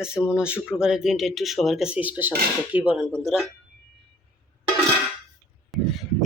কাছে মনে হয় শুক্রবারের দিনটা একটু সবার কাছে স্পেশাল থাকে কী বলেন বন্ধুরা?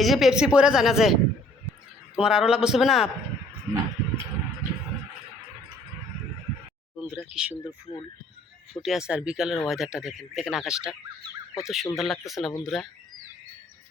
এই যে পেপসি পরে জানা যায় তোমার আরও লাগবে না? না। বন্ধুরা কি সুন্দর ফুল ফুটে আছে আর বিকালের ওয়েদারটা দেখেন। দেখেন আকাশটা কত সুন্দর লাগতেছে না বন্ধুরা?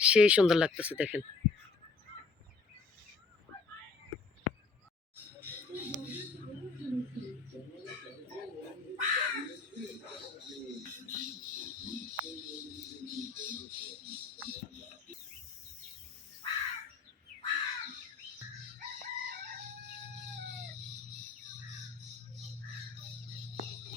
সেই সুন্দর লাগতেছে দেখেন।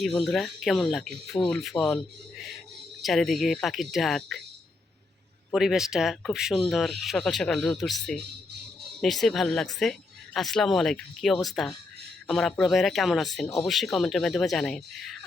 কি বন্ধুরা, কেমন লাগে ফুল, ফল, চারিদিকে পাখির ডাক, পরিবেশটা খুব সুন্দর, সকাল সকাল রোদ উঠছে, নিশ্চয়ই ভালো লাগছে। আসসালামু আলাইকুম, কি অবস্থা? আমার আপুরা ভাইয়েরা কেমন আছেন? অবশ্যই কমেন্টের মাধ্যমে জানায়েন।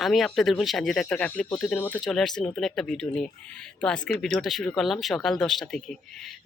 আমি আপনাদের বোন সঞ্জিত আক্তার কাকলি প্রতিদিনের মতো চলে আসছি নতুন একটা ভিডিও নিয়ে। তো আজকের ভিডিওটা শুরু করলাম সকাল দশটা থেকে।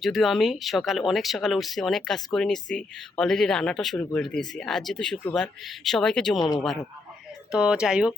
যদিও আমি সকালে, অনেক সকালে উঠছি, অনেক কাজ করে নিচ্ছি অলরেডি রান্নাটা শুরু করে দিয়েছি। আজ যেহেতু শুক্রবার, সবাইকে জুমা মোবারক। তো যাই হোক,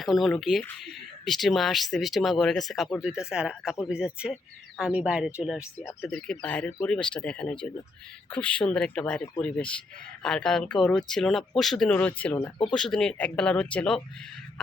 এখন হলো গিয়ে বৃষ্টির মা আসছে, বৃষ্টির মা ঘরে গেছে, কাপড় ধুইতেছে আর কাপড় ভিজাচ্ছে। আমি বাইরে চলে আসছি আপনাদেরকে বাইরের পরিবেশটা দেখানোর জন্য। খুব সুন্দর একটা বাইরের পরিবেশ। আর কালকে রোদ ছিল না, পরশু দিনও রোদ ছিল না। ও পরশু দিনের একবেলা রোদ ছিল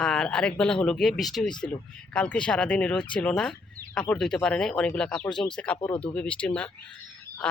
আর আরেকবেলা হলো গিয়ে বৃষ্টি হয়েছিল। কালকে সারাদিনে রোদ ছিল না, কাপড় ধুইতে পারে নাই, অনেকগুলো কাপড় জমছে, কাপড়ও ধুবে বৃষ্টির মা।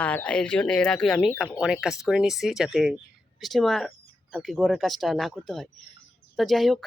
আর এর জন্য এর আগে আমি অনেক কাজ করে নিচ্ছি যাতে বৃষ্টির মা আর কি ঘরের কাজটা না করতে হয়। তো যাই হোক,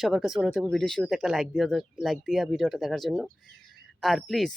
সবার কাছে অনুরোধ থাকবে ভিডিও শুরুতে একটা লাইক দিয়ে লাইক দিয়া ভিডিওটা দেখার জন্য। আর প্লিজ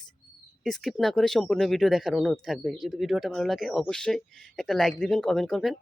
স্কিপ না করে সম্পূর্ণ ভিডিও দেখার অনুরোধ থাকবে। যদি ভিডিওটা ভালো লাগে, অবশ্যই একটা লাইক দিবেন কমেন্ট করবেন,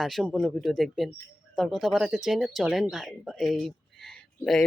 আর সম্পূর্ণ ভিডিও দেখবেন। তোর কথা বাড়াতে চাই না, চলেন এই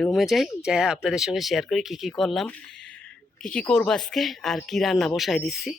রুমে যাই যাই আপনাদের সঙ্গে শেয়ার করি কী কী করলাম, কী কী করব আজকে, আর কী রান্না বসায় দিচ্ছি।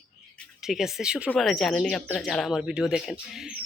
ঠিক আছে? শুক্রবারে জানেনই আপনারা যারা আমার ভিডিও দেখেন,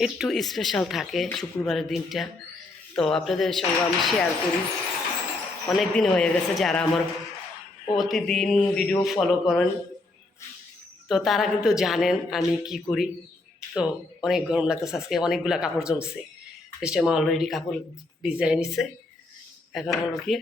একটু স্পেশাল থাকে শুক্রবারের দিনটা। তো আপনাদের সঙ্গে আমি শেয়ার করি। অনেক দিন হয়ে গেছে যারা আমার প্রতিদিন ভিডিও ফলো করেন, তো তারা কিন্তু জানেন আমি কি করি। তো অনেক গরম লাগতেছে আজকে, অনেকগুলো কাপড় জমছে। সিস্টেমে অলরেডি কাপড় ভিজাই নিছে। এখন হলো কি,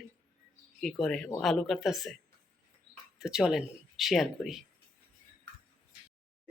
কী করে? ও আলু কাটতেছে। তো চলেন শেয়ার করি।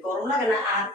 গরম লাগে না আর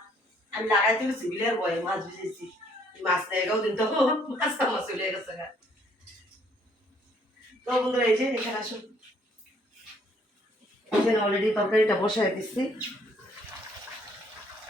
আমি লাগাইতে গেছি বিলের বয়ে, মাছ ভিজেছি মাছ লেগেও দিন তো মাছ আমার চলে গেছে। তো বন্ধুরা, এই যে এখানে আসুন। এখানে অলরেডি তরকারিটা বসায় দিচ্ছি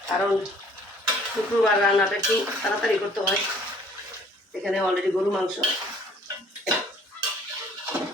কারণ শুক্রবার রান্নাটা একটু তাড়াতাড়ি করতে হয়। এখানে অলরেডি গরু মাংস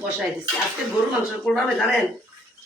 বসায় দিচ্ছি আজকে গরু মাংস করবে জানেন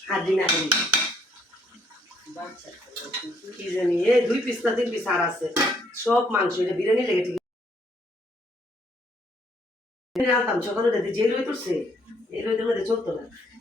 হাড্ডি না হাড্ডি দুই পিস না আর আছে। সব মাংস, এটা বিরিয়ানি লেগে ঠিক আনতাম, সকালে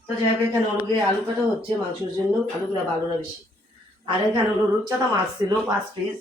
তো যাই হোক, এখানে আলু কাটা হচ্ছে মাংসের জন্য আলুগুলো ভালো না বেশি। আর এখানে হলো রূপচাঁদা মাছ ছিল, পাঁচ পিস।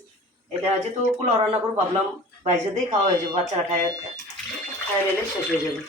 এটা যেহেতু পোলাও রান্না করব ভাবলাম। বাইরে দিয়ে খাওয়া হয়ে যাবে, বাচ্চারা খায় খায় নিলে শেষ হয়ে যাবে।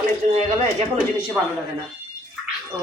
অনেকদিন হয়ে গেলে যে কোনো জিনিসই ভালো লাগে না। তো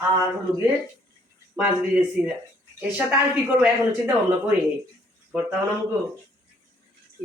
আর হলো গিয়ে মাছ ভেজেছি এর সাথে আর কি করব এখনও চিন্তা ভাবনা করিনি ভর্তা বানাবো গো। কি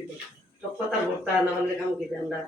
টক পাতার ভর্তা না হলে খাব খেতে আমরা?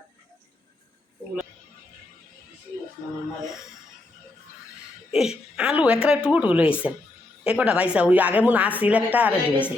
আলু একরা টুট হলো এসে এ কটা ভাইসা ওই আগে মনে আসছিল একটা আর দিয়েছে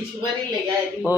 ও।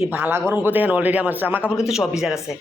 এই ভালা গরম করে দেখেন অলরেডি আমার জামা কাপড় কিন্তু সব ভিজা গেছে।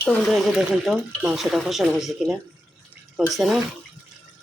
তো বন্ধুরা, এই যে দেখুন তো, মাংসটা কষানো হয়েছে কিনা? হয়েছে না,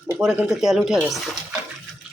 উপরে কিন্তু তেল উঠে গেছে।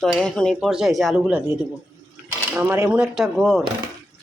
তো এখন এই পর্যায়ে যে আলুগুলা দিয়ে দেবো। আমার এমন একটা ঘর।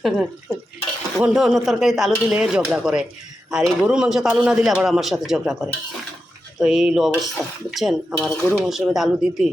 অন্য অন্য তরকারিতে আলু দিলে ঝগড়া করে। আর এই গরুর মাংস আলু না দিলে আবার আমার সাথে ঝগড়া করে। তো এই হলো অবস্থা, বুঝছেন? আমার গরু মাংসের মধ্যে আলু দিতে।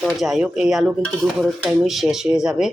তো যাই হোক, এই আলু কিন্তু দুপুরের টাইমে শেষ হয়ে যাবে।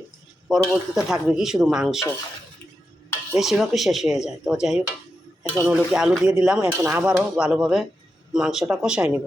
পরবর্তীতে থাকবে কি? শুধু মাংস। বেশিরভাগই শেষ হয়ে যায়। তো যাই হোক এখন হলো কি আলু দিয়ে দিলাম, এখন আবারও ভালোভাবে মাংসটা কষাই নিব।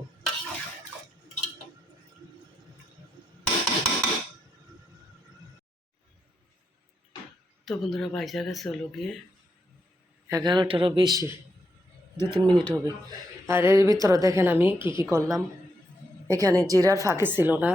তো বন্ধুরা, বাইশা গেছে হলো গিয়ে। এগারোটারও বেশি, দু তিন মিনিট হবে। আর এর ভিতরে দেখেন আমি কি কি করলাম। এখানে জিরার ফাঁকি ছিল না,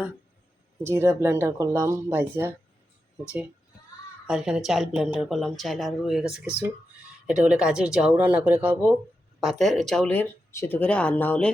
জিরা ব্লেন্ডার করলাম বাইজা আর এখানে চাল ব্লেন্ডার করলাম, চাল আর রয়ে গেছে কিছু। এটা হলে কাজের জাউ রান্না করে খাব ভাতের চাউলের সেতু করে, আর না হলে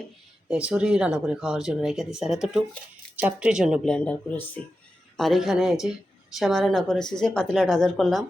ছড়ি রান্না করে খাওয়ার জন্য রেখে দিচ্ছি আর এতটুকু চাপটির জন্য ব্লেন্ডার করেছি আর এখানে এই যে শ্যামা রান্না করেছি যে পাতিলা ডাজার করলাম।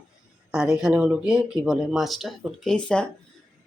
আর এখানে হলো গিয়ে, কী বলে, মাছটা, এখন কেইসা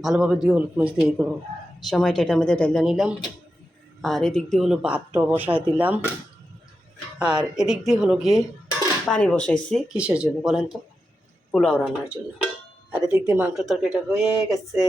ভালোভাবে দিয়ে হলুদ মরিচ দিয়ে করব সময়টা এটার মধ্যে ডাইলা নিলাম। আর এদিক দিয়ে হলো ভাতটা বসায় দিলাম। আর এদিক দিয়ে হলো গিয়ে পানি বসাইছি, কিসের জন্য বলেন তো? পোলাও রান্নার জন্য। আর এদিক দিয়ে মাংস তরকারিটা হয়ে গেছে।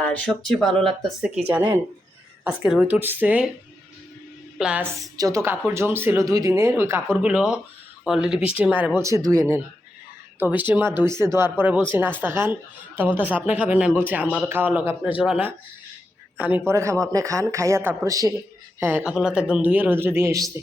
আর সবচেয়ে ভালো লাগতেছে কি জানেন? আজকে রোদ উঠছে প্লাস যত কাপড় জমছিল দুই দিনের, ওই কাপড়গুলো অলরেডি বৃষ্টির মারে বলছে ধুয়ে নেন তো বৃষ্টির মা ধুইছে, ধোয়ার পরে বলছি, নাস্তা খান। তা বলতেছে, আপনি খাবেন না? আমি বলছি, আমার খাওয়ার লোক আপনার জোড়া না। আমি পরে খাব, আপনি খান। খাইয়া তারপরে সে হ্যাঁ কাপড়লাতে একদম ধুয়ে রোদ্রে দিয়ে এসছে।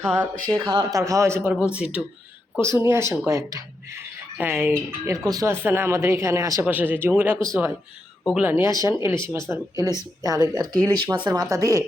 খাওয়া, সে খাওয়া, তার খাওয়া হয়েছে পরে বলছি, একটু কচু নিয়ে আসেন কয়েকটা। এর কচু আসছে না, আমাদের এখানে আশেপাশে যে জঙ্গিরা কচু হয়, ওগুলা নিয়ে আসেন, ইলিশ মাছের, ইলিশ, আর আর কি ইলিশ মাছের মাথা দিয়ে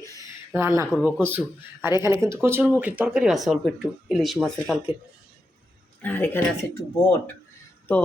রান্না করব কচু। আর এখানে কিন্তু কচুর মুখের তরকারিও আছে, অল্প একটু ইলিশ মাছের কালকে। আর এখানে আছে একটু বট। তো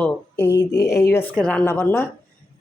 এই এই আজকে রান্না বান্না।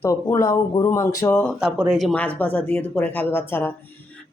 তো পোলাও, গরু মাংস, তারপরে এই যে মাছ ভাজা দিয়ে দুপুরে খাবে বাচ্চারা।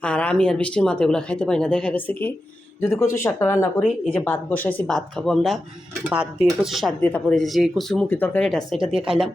আর আমি আর বৃষ্টির মাথা এগুলো খাইতে পারি না। দেখা গেছে কি যদি কচু শাকটা রান্না করি, এই যে ভাত বসাইছি, ভাত খাব আমরা। ভাত দিয়ে কচু শাক দিয়ে তারপরে যে কচু মুখি তরকারি এটা আছে, এটা দিয়ে খাইলাম।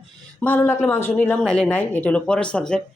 ভালো লাগলে মাংস নিলাম, নাইলে নাই, এটা হলো পরের সাবজেক্ট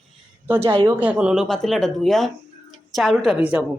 তো যাই হোক, এখন হলো পাতিলাটা ধুইয়া চাউলটা ভিজাবো।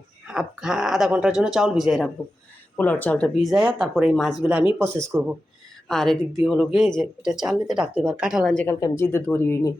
আধা ঘণ্টার জন্য চাউল ভিজাই রাখব। পোলাওর চাউলটা ভিজাইয়া তারপরে এই মাছগুলো আমি প্রসেস করব। আর এদিক দিয়ে হলো গিয়ে যে এটা চাল নিতে ডাকতে পার কাঁঠাল আনছে, কালকে আমি জিদে ধরিই নি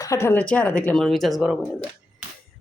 কাঁঠালের চেহারা দেখলে আমার মিজাজ গরম হয়ে যায়।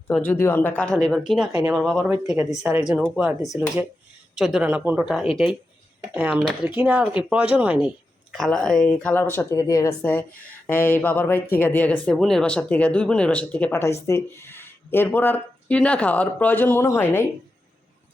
তো যদিও আমরা কাঁঠাল এবার কিনা খাইনি, আমার বাবার বাড়ি থেকে দিচ্ছে আর একজন উপহার দিছিল যে চোদ্দোটা রানা পনেরোটা, এটাই। আমরা তো কিনা আর কি প্রয়োজন হয় নাই। খালা, এই খালার বাসা থেকে দিয়ে গেছে এই বাবার বাড়ির থেকে দিয়ে গেছে, বোনের বাসার থেকে, দুই বোনের বাসার থেকে পাঠাইছে। এরপর আর কিনা খাওয়ার প্রয়োজন মনে হয় নাই।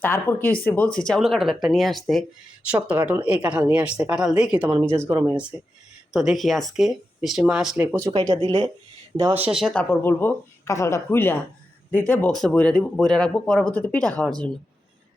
তারপর কি হচ্ছে বলছি, চাউল কাঁঠাল একটা নিয়ে আসতে, শক্ত কাঁঠাল, এই কাঁঠাল নিয়ে আসছে। কাঁঠাল দেখি তো আমার মিজাজ গরম হয়ে গেছে। তো দেখি আজকে বৃষ্টি মা আসলে কচু কাইটা দিলে, দেওয়ার শেষে তারপর বলব, কাঁঠালটা খুইলা দিতে বক্সে বইরা দিব, বইরা রাখব পরবর্তীতে পিঠা খাওয়ার জন্য।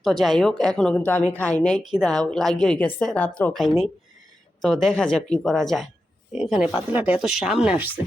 তো যাই হোক এখনও কিন্তু আমি খাই নাই, খিদা লাগিয়ে গেছে, রাত্রেও খাই নাই। তো দেখা যাক কী করা যায়। এখানে পাতলাটা এত সামনে আসছে?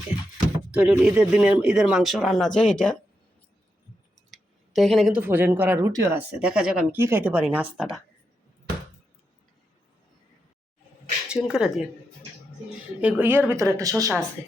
তো ঈদের দিনের, ঈদের মাংস রান্না যায় এটা। তো এখানে কিন্তু ফ্রোজেন করা রুটিও আছে। দেখা যাক আমি কি খাইতে পারি নাস্তাটা। চুন করে দিয়ে। ইয়ের ভিতরে একটা শশা আছে।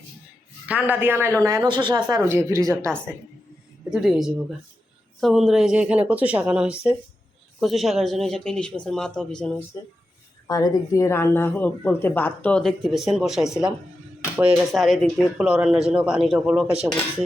ঠান্ডা দিয়ে আনাইলো না এন শশা আছে আর ওই যে ফ্রিজ একটা আছে। দুটোই হয়ে গা। তো বন্ধুরা, এই যে এখানে কচু শাক আনা হয়েছে। কচু শাকের জন্য এই যে একটা ইলিশ মাছের মাথাও ভিজানো হয়েছে। আর এদিক দিয়ে রান্না বলতে ভাত তো দেখতে পেয়েছেন, বসাইছিলাম। হয়ে গেছে, আর এদিক দিয়ে পোলাও রান্নার জন্য পানিটা পোলাও কাইসা করছে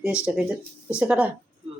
পেঁয়াজটা কেটে পিসে কাটা?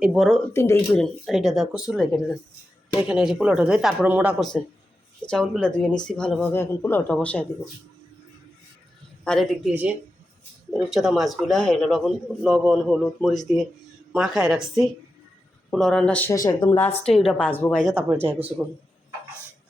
এই বড় তিনটে ই করেন, আর এটা দাও কচুর লাগে কেটে তো এখানে এই যে পোলাওটা ধুয়ে তারপরে মোড়া করছেন এই চাউলগুলো ধুয়ে নিচ্ছি ভালোভাবে, এখন পোলাওটা বসাই দিব। আর এদিক দিয়ে যে রূপচাঁদা মাছগুলা, এগুলো লবণ লবণ, হলুদ, মরিচ দিয়ে মাখায় রাখছি। পোলাও রান্না শেষ একদম লাস্টে ওটা বাঁচবো বাইজা তারপরে যাই কচু করব।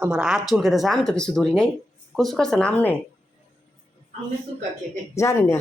আমার আর চুলকেতেছে আমি তো কিছু ধরি নাই। কচু কাটছে নাম নেই। জানি না।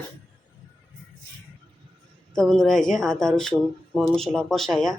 তো বন্ধুরা এই যে আদা রসুন মর মশলা কষাইয়া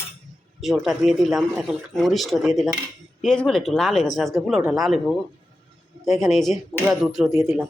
ঝোলটা দিয়ে দিলাম এখন মরিচটা দিয়ে দিলাম। পেঁয়াজগুলো একটু লাল হয়ে গেছে আজকে পোলাওটা লাল হইব তো এখানে এই যে গুঁড়া দুধও দিয়ে দিলাম।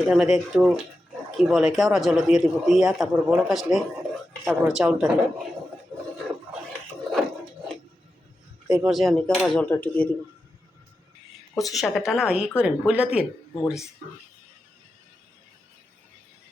এটার মধ্যে একটু কি বলে কেওড়া জল দিয়ে দিব দিয়া তারপরে বড় কাশলে তারপরে চাউলটা দেবো এরপর যে আমি কেওড়া জলটা একটু দিয়ে দিব। কচু শাকেরটা না ই করেন, পইলা দিয়ে মরিচ।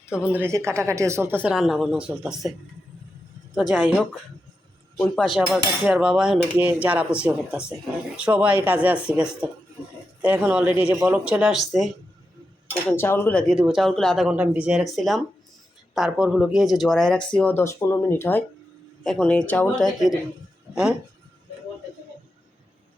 তো বন্ধুরা যে কাটাকাটি চলতেছে রান্না বান্নাও চলতেছে। তো যাই হোক, ওই পাশে আবার কাছে আর বাবা হলো গিয়ে যারা পুষিও করতেছে। সবাই কাজে আসছে, ব্যস্ত। তো এখন অলরেডি যে বলক চলে আসছে, এখন চাউলগুলো দিয়ে দেবো। চাউলগুলো আধা ঘণ্টা আমি ভিজিয়ে রাখছিলাম। তারপর হলো গিয়ে যে জড়ায় রাখছি, ও দশ পনেরো মিনিট হয়। এখন এই চাউলটা দেবো হ্যাঁ?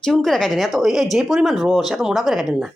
চিউন করে কাটেন, এত এই যে পরিমাণ রস, এত মোটা করে কাটেন না।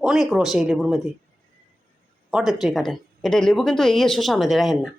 অনেক রস এই লেবুর মধ্যে। অর্ধেকটাই কাটেন। এটা লেবু কিন্তু এই শসার মধ্যে রাখেন না।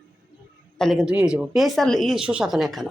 তাহলে কিন্তু ইয়ে যাব। পেঁয়াজ আর ইয়ে শসা তো না একখানো।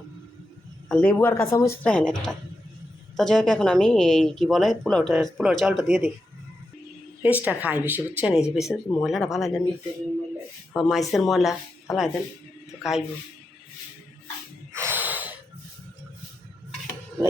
আর লেবু আর কাঁচামরিচ রাখেন একটা। তো যাই হোক, এখন আমি এই কী বলে পোলাওটা পোলাও চাউলটা দিয়ে দিই। পেস্টটা খাই বেশি, বুঝছেন? এই যে বেশি ময়লাটা ভালো দেন মাইসের ময়লা, ভালো দেন তো খাইব।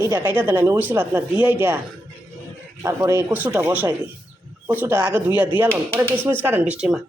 এইটা কাইটা দেন, আমি উইছিল আপনার দিয়াই দেয়া। তারপরে কচুটা বসাই দিই। কচুটা আগে ধুইয়া দিয়ালন পরে কিশমিশ কাটেন বৃষ্টি মা।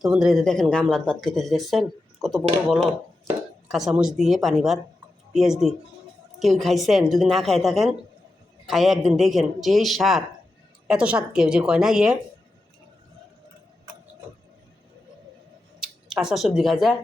তো বন্ধুরা যে দেখেন গামলাত ভাত খেতে দেখছেন? কত বড় বলো কাঁচামুচ দিয়ে, পানি ভাত, পেঁয়াজ দিয়ে। কেউ খাইছেন? যদি না খাই থাকেন খাই একদিন দেখেন যে এই স্বাদ, এত স্বাদ কেউ যে কয় না ইয়ে। কাঁচা সবজি খাই যায়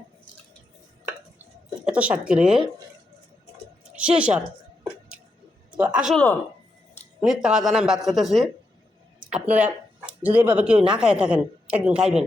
এত স্বাদ করে সেই স্বাদ। তো আসলো, মিথ্যা কথা আমি ভাত খেতেছি আপনারা যদি এভাবে কেউ না খাইয়ে থাকেন, একদিন খাইবেন।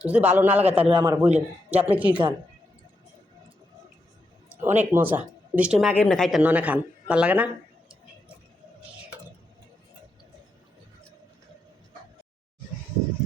যদি ভালো না লাগে, তাহলে আমার বললেন যে আপনি কী খান। অনেক মজা। বৃষ্টির মাগে এমনি খাইতেন না খান। ভালো লাগে না?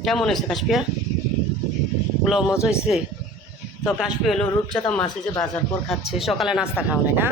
কেমন হয়েছে কাশপিয়া পোলাও মজা হয়েছে? তো কাশপিয়া হলো রূপচাঁদা মাছ যে বাজার পর খাচ্ছে। সকালে নাস্তা খাও নাই না?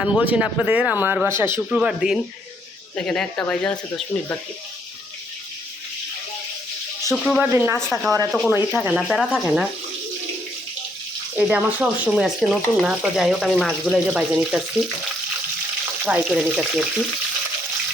আমি বলছি না আপনাদের, আমার বাসায় শুক্রবার দিন। দেখেন, একটা বাজে আছে, দশ মিনিট বাকি। শুক্রবার দিন নাস্তা খাওয়ার এত কোনো ই থাকে না, প্যারা থাকে না। এটা আমার সবসময় আজকে নতুন না, তো যাই হোক, আমি মাছগুলো এই যে বাইরে নিতে আসছি ফ্রাই করে নিতে আসছি আর কি।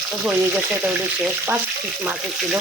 তো হয়ে গেছে, এটা ওদের শেষ। পাঁচ পিস মাছের ছিল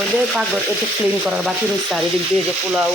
ওই যে পাকঘর একটু ক্লিন করার বাকি রয়েছে। আর এদিক দিয়ে যে পোলাও,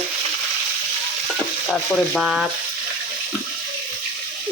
তারপরে ভাত,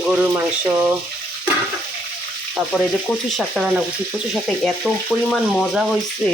গরুর মাংস, তারপরে যে কচু শাকটা রান্না করছি কচু শাকটা এত পরিমাণ মজা হয়েছে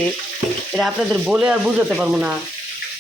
এটা আপনাদের বলে আর বুঝাতে পারব না।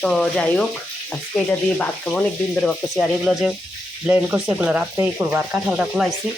তো যাই হোক, আজকে এটা দিয়ে ভাত খাব অনেক দিন ধরে ভাবতেছি, আর এগুলো যে ব্লেন্ড করছে, এগুলো রাত্রেই করব। আর কাঁঠালটা খোলাইছি।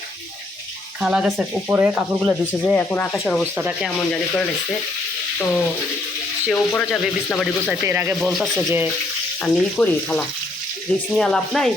খালা গেছে, উপরে কাপড়গুলো ধুছে যে, এখন আকাশের অবস্থাটা কেমন জানি করে নিচ্ছে তো সে উপরে যাবে বিছনাবাড়ি গোছাইতে, এর আগে বলতেছে যে আমি ই করি খালা। রিক্স নিয়ে লাভ নাই,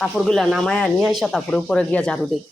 কাপড়গুলা নামায়া নিয়ে আসা তারপরে উপরে গিয়া ঝাড়ু দিই।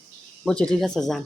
বলছি, ঠিক আছে, যান।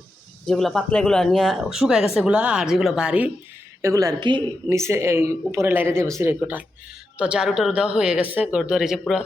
যেগুলো পাতলা এগুলো নিয়ে শুকায় গেছে এগুলো, আর যেগুলো বাড়ি, এগুলো আর কি নিচে এই উপরে লাইরে দিয়ে বসে রেখোটা তো ঝাড়ু টাড়ু দেওয়া হয়ে গেছে গড়দুয়ারে যে পুরো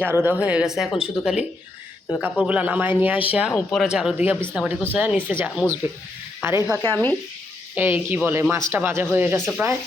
ঝাড়ু দেওয়া হয়ে গেছে, এখন শুধু খালি কাপড়গুলো নামায় নিয়ে আসা উপরে ঝাড়ু দিয়ে বিছনাবাটি গোছায় নিচে যা, মুছবে। আর এই ফাঁকে আমি এই কি বলে, মাছটা ভাজা হয়ে গেছে প্রায়।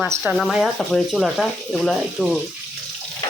মাছটা নামাইয়া তারপরে চুলাটা, এগুলো একটু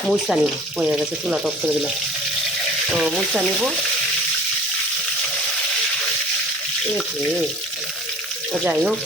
মুছটা নিব। হয়ে গেছে চুলাটা করে দিলাম। তো মুছটা নিব। যাই হোক,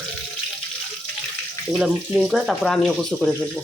এগুলো ক্লিন করে তারপর আমিও গোসল করে ফেলব।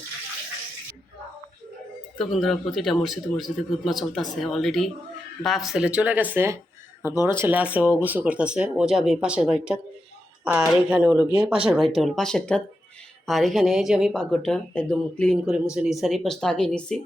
তো বন্ধুরা, প্রতিটা মসজিদে মসজিদে গুদমা চলতেছে অলরেডি বাপ ছেলে চলে গেছে, আর বড় ছেলে আছে, ও গোসল করতেছে। ও যাবে পাশের বাড়িটা। আর এখানে হলো গিয়ে পাশের বাড়িটা হলো পাশেরটা। আর এখানে এই যে আমি পাকঘরটা একদম ক্লিন করে মুছে নিয়েছি আর এই পাশটা আগে নিছি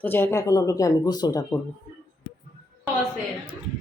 তো যাই হোক এখন হলো গিয়ে আমি গোসলটা করব।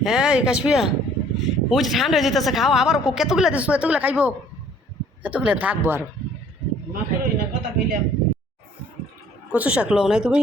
হ্যাঁ এই কাশ্মীরা বুঝ ঠান্ডা হয়ে যেতেছে খাও। আবার কতগুলো দিস? এতগুলো খাইবো? এতগুলো থাকব আর। কচু শাক লো নাই তুমি?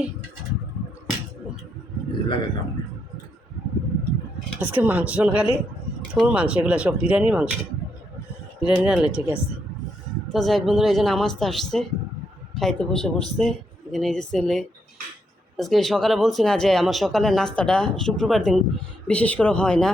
আজকে মাংস না খালি? তোর মাংস এগুলো সব বিরিয়ানির মাংস। বিরিয়ানি রান্না ঠিক আছে। তো যাই বন্ধুরা এই যে নামাজতে আসছে খাইতে বসে বসছে এখানে এই যে ছেলে। আজকে সকালে বলছি না যে আমার সকালের নাস্তাটা শুক্রবার দিন বিশেষ করে হয় না।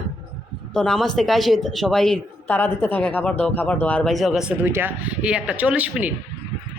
তো নামাজ থেকে আসে সবাই তারা দিতে থাকে খাবার দাও খাবার দাও। আর বাইজাও গেছে দুইটা এই একটা চল্লিশ মিনিট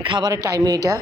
খাবারের টাইমে এটা।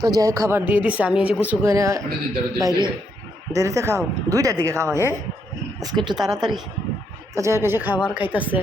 তো যাই হোক খাবার দিয়ে দিছে। আমি এই যে গুছু করে বাইরে দেরিতে খাও। দুইটার দিকে খাওয়া হ্যাঁ? আজকে একটু তাড়াতাড়ি। তো যাই হোক এই যে খাবার খাইতেছে।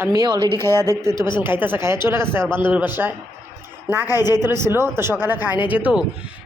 আর মেয়ে অলরেডি খাইয়া দেখতে তো পেছন খাইতেছে খাইয়া চলে গেছে আর বান্ধবীর বাসায়। না খাই যেতে লইছিল তো সকালে খাই নাই যেহেতু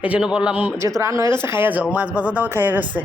এই জন্য বললাম যেহেতু রান্না হয়ে গেছে খাইয়া যাও মাছ ভাজা দাও খাইয়া গেছে।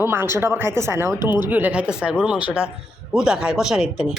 ও মাংসটা আবার খাইতে চায় না ও একটু মুরগি হলে খাইতে চায় গরু মাংসটা উদা খায় কষা নিতে নি।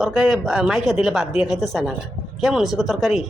তরকারি মাইখা দিলে বাদ দিয়ে খাইতে চায় না কেমন হয়েছে তরকারি?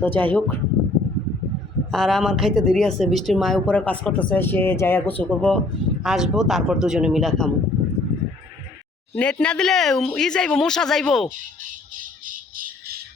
তো যাই হোক আর আমার খাইতে দেরি আছে, বৃষ্টির মায়ের উপরে কাজ করতেছে, সে যাইয়া গোসল করব, আসব, তারপর দুজনে মিলা খামো। নেট না দিলে ই যাইবো, মশা যাইবো।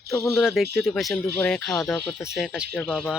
তো বন্ধুরা, দেখতে তো পাইছেন দুপুরে খাওয়া দাওয়া করতেছে কাশ্মীর বাবা,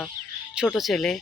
ছোট ছেলে।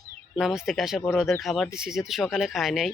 নামাজ থেকে আসার পর ওদের খাবার দিছি, যেহেতু সকালে খায় নাই।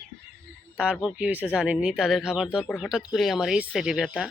তারপর কী হয়েছে জানেননি, তাদের খাবার দেওয়ার পর হঠাৎ করে আমার এই সাইডে ব্যথা।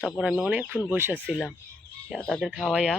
তারপর আমি অনেকক্ষণ বসে ছিলাম তাদের খাওয়াইয়া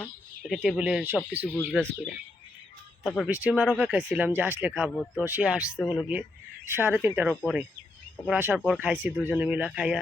টেবিলে সব কিছু গুছগাছ করে তারপর বৃষ্টির মার অপেক্ষায় ছিলাম যে আসলে খাব। তো সে আসতে হলো গিয়ে সাড়ে তিনটার ওপরে তারপর আসার পর খাইছি দুজনে মিলা খাইয়া।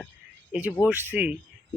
এই যে বসছি,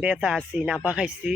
ব্যথা আছি, নাপা খাইছি,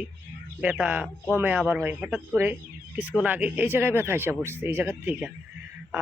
ব্যথা কমে আবার হয়। হঠাৎ করে কিছুক্ষণ আগে এই জায়গায় ব্যথা এসে পড়ছে, এই জায়গার থেকে।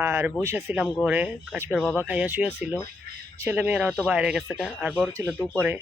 আর বসেছিলাম ঘরে, কাশ্মীর বাবা খাইয়া শুয়েছিল ছেলে। মেয়েরাও তো বাইরে গেছে আর বড় ছিল দুপুরে।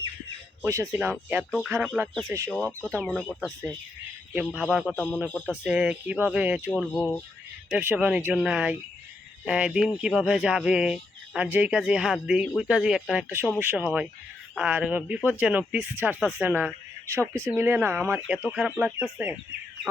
বসেছিলাম এত খারাপ লাগতেছে, সব কথা মনে পড়তেছে। ভাবার কথা মনে পড়তেছে, কীভাবে চলবো? ব্যবসা বাণিজ্য নাই দিন কীভাবে যাবে, আর যেই কাজে হাত দিই, ওই কাজে একটা একটা সমস্যা হয়। আর বিপদ যেন পিস ছাড়তেছে না সব কিছু মিলে না আমার এত খারাপ লাগতেছে,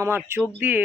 আমার চোখ দিয়ে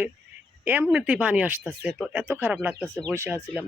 এমনিতেই পানি আসতেছে, তো এত খারাপ লাগতেছে, বসে আছিলাম।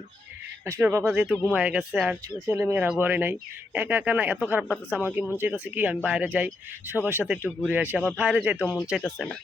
কাশ্মীর বাবা যেহেতু ঘুমায় গেছে আর ছেলে মেয়েরা ঘরে নাই, একা একা না এত খারাপ লাগতেছে, আমাকে মন চাইতেছে কি আমি বাইরে যাই, সবার সাথে একটু ঘুরে আসি, আবার বাইরে যাই তো মন চাইতেছে না।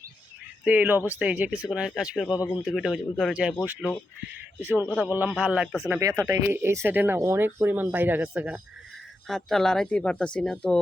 তো এই অবস্থায় যে কিছুক্ষণ কাশ্মীর বাবা ঘুম থেকে উঠে ওই ঘরে যায় বসল। কিছুক্ষণ কথা বললাম, ভালো লাগতেছে না, ব্যথাটা এই এই সাইডে না অনেক পরিমাণ বাইরে গেছে গা। হাতটা লড়াইতেই পারতাছি না, তো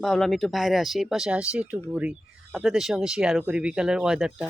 ভাবলাম একটু বাইরে আসি, এই পাশে আসি, একটু ঘুরি। আপনাদের সঙ্গে শেয়ারও করি বিকালের ওয়েদারটা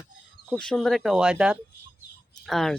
খুব সুন্দর একটা ওয়েদার আর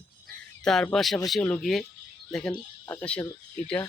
তার পাশাপাশি হলো গিয়ে, দেখেন আকাশের এটা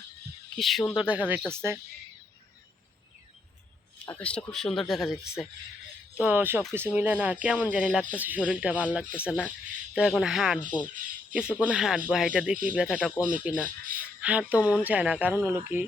কি সুন্দর দেখা যাইতেছে। আকাশটা খুব সুন্দর দেখা যাইতেছে। তো সব কিছু মিলে না কেমন জানি লাগতেছে, শরীরটা ভালো লাগতেছে না। তো এখন হাঁটবো। কিছুক্ষণ হাঁটবো, হাইটা দেখি ব্যথাটা কমে কিনা। হাঁটতো মন চায় না, কারণ হলো কি,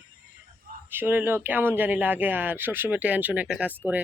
শরীরেও কেমন জানি লাগে আর সবসময় টেনশন একটা কাজ করে।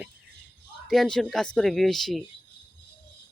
টেনশন কাজ করে বেশি।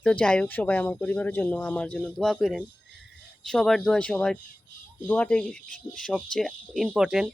তো যাই হোক, সবাই আমার পরিবারের জন্য, আমার জন্য দোয়া করেন। সবার দোয়া সবার দোয়াটাই সবচেয়ে ইম্পর্টেন্ট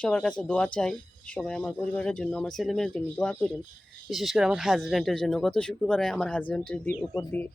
সবার কাছে দোয়া চাই। সবাই আমার পরিবারের জন্য, আমার ছেলেমেয়ের জন্য দোয়া করেন। বিশেষ করে আমার হাজব্যান্ডের জন্য। গত শুক্রবারে আমার হাজব্যান্ডের উপর দিয়ে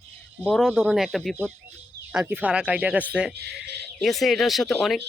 বড় ধরনের একটা বিপদ আর কি ফারাক আইডিয়া গেছে। গেছে এটার সাথে অনেক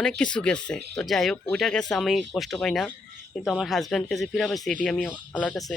অনেক কিছু গেছে। তো যাই হোক, ওইটা গেছে, আমি কষ্ট পাই না। কিন্তু আমার হাজব্যান্ডকে যে ফিরা পাইছি এটি আমি আল্লাহর কাছে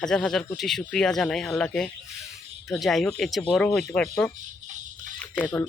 হাজার হাজার কোটি শুক্রিয়া জানাই আল্লাহকে। তো যাই হোক, এর চেয়ে বড়ো হইতে পারতো। তো এখন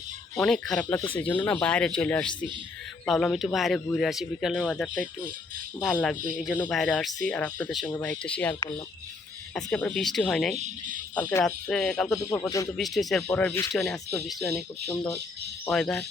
অনেক খারাপ লাগতেছে, এই জন্য না বাইরে চলে আসছি। ভাবলাম একটু বাইরে ঘুরে আসি। বিকালের ওয়েদারটা একটু ভালো লাগবে এই জন্য বাইরে আসছি আর আপনাদের সঙ্গে বাইকটা শেয়ার করলাম। আজকে আবার বৃষ্টি হয় নাই। কালকে রাত্রে, কালকে দুপুর পর্যন্ত বৃষ্টি হয়েছে, এরপর আর বৃষ্টি হয়নি আজকে বৃষ্টি হয়নি খুব সুন্দর ওয়েদার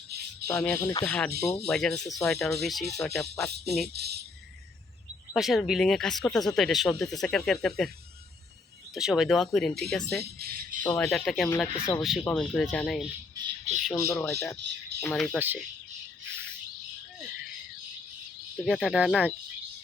তো আমি এখন একটু হাঁটবো। বাইজা গেছে ছয়টারও বেশি, ছয়টা পাঁচ মিনিট। পাশের বিল্ডিংয়ে কাজ করতেছে তো, এটা শব্দ হইতেছে কের কের কের কের। তো সবাই দোয়া করেন, ঠিক আছে? তো ওয়েদারটা কেমন লাগতেছে অবশ্যই কমেন্ট করে জানাইন। খুব সুন্দর ওয়েদার আমার এই পাশে। ব্যথাটা না,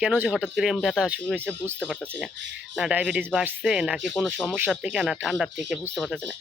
কেন যে হঠাৎ করে এম ব্যথা শুরু হয়েছে বুঝতে পারতেছি না। না ডায়াবেটিস বাড়ছে, নাকি কোনো সমস্যার থেকে, না ঠান্ডার থেকে বুঝতে পারতেছি না।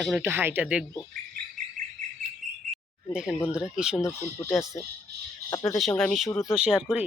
এখন একটু হাইটা দেখব। দেখেন বন্ধুরা, কি সুন্দর ফুল ফুটে আছে। আপনাদের সঙ্গে আমি শুরু তো শেয়ার করি।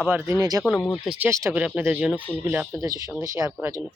আবার দিনে যে কোনো মুহূর্তে চেষ্টা করি আপনাদের জন্য ফুলগুলো আপনাদের সঙ্গে শেয়ার করার জন্য।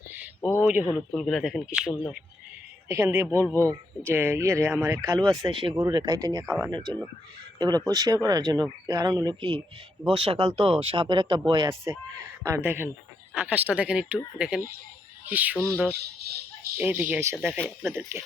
ওই যে হলুদ ফুলগুলো, দেখেন কি সুন্দর। এখান দিয়ে বলব যে ইয়ে রে, আমার এক কালু আছে, সে গরুরে কাইটে নিয়ে খাওয়ানোর জন্য। এগুলো পরিষ্কার করার জন্য। কারণ হলো কি, বর্ষাকাল তো, সাপের একটা বয় আছে। আর দেখেন, আকাশটা দেখেন একটু, দেখেন কি সুন্দর। এইদিকে এসে দেখাই আপনাদেরকে।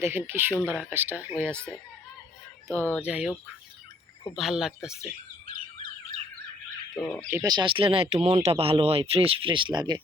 দেখেন কি সুন্দর আকাশটা হয়ে আছে। তো যাই হোক, খুব ভালো লাগতেছে। তো এই পাশে আসলে না একটু মনটা ভালো হয়, ফ্রেশ ফ্রেশ লাগে।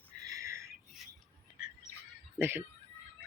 দেখেন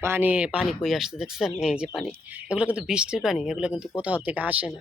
পানি পানি কই আসতে দেখছেন? এই যে পানি। এগুলো কিন্তু বৃষ্টির পানি, এগুলো কিন্তু কোথাও থেকে আসে না।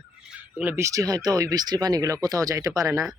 এগুলো বৃষ্টি হয় তো ওই বৃষ্টির পানিগুলো কোথাও যাইতে পারে না,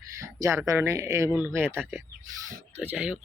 যার কারণে এমন হয়ে থাকে। তো যাই হোক।